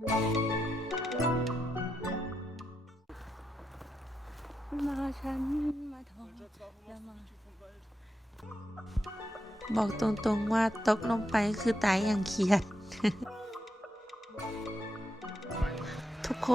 บอกตรงๆว่าตกลงไปคือตายอย่างเขียด ทุกค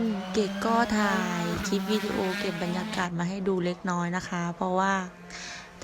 นเกดก็ถ่ายคลิปวิดีโอเก็บบรรยากาศมาให้ดูเล็กน้อยนะคะ เพราะว่า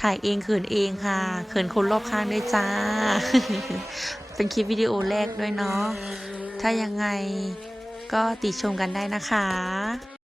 ถ่ายเองเขินเองค่ะเขินคนรอบข้างได้จ้า เป็นคลิปวิดีโอแรกด้วยเนาะ ถ้ายังไงก็ติชมกันได้นะคะ